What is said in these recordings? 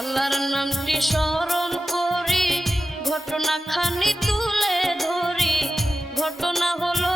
আল্লাহর নামটি স্মরণ করি ঘটনা খানি তুলে ধরি, ঘটনা হলো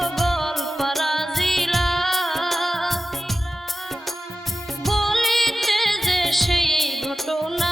যে সেই ঘটনা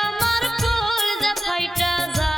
আমার যা।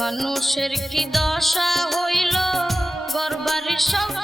মানুষের কি দশা হইল গরবারি সব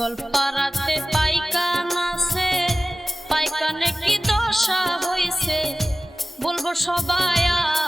গল্পারাতে পাইকান আছে, পাইকানে কি দশা হইছে? বলব সবাই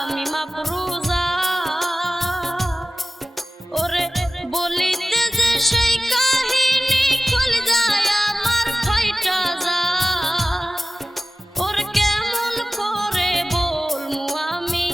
আমি মাপরুজা ওরে বলিতে যে সেই কাহিনী খোল যায় আমার ফাইটা যা। ওর কেমন করে বলমু আমি,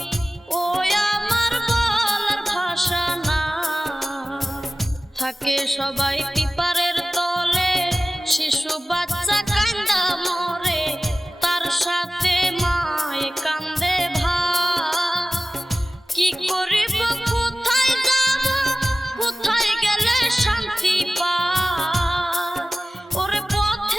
ওই আমার বলার ভাষা না। থাকে সবাই টিপারের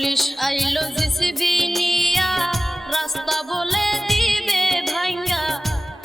পুলিশ আইলো জিসিবি নিয়া, রাস্তা বলে দিবে ভাঙ্গা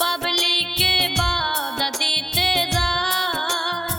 পাবলিকে বাধা দিতে যায়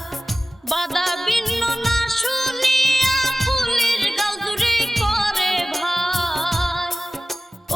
বাধা ভিন্ন না শুনিয়া পুলিশ গাউজুরি করে ভাই।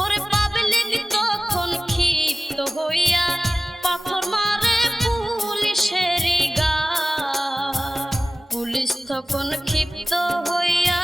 ওরে পাবলিক তখন ক্ষিপ্ত হইয়া পাথর মারে পুলিশের গা। পুলিশ তখন ক্ষিপ্ত হইয়া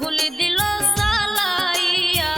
গুলি দিল সালাইয়া,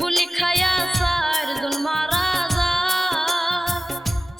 গুলি খায়া চারজন মারা যায়।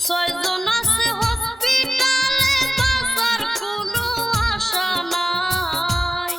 ছয়জন আছে হসপিটালে বাঁচার কোনো আশা নাই।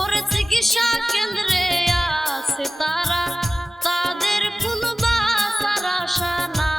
ওরে চিকিৎসা কেন্দ্রে আছে তারা, তাদের কোনো বাঁচার আশা না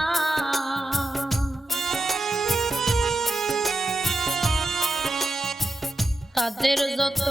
তাদের যত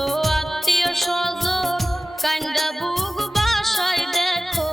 আত্মীয় সজ কান্দা বুক বাসায় দেখো,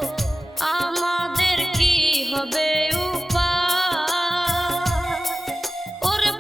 আমাদের কি হবে উপায়?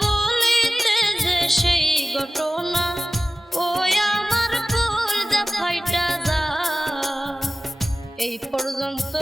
বলিতে সেই ঘটনা, ওই আমার যা এই পর্যন্ত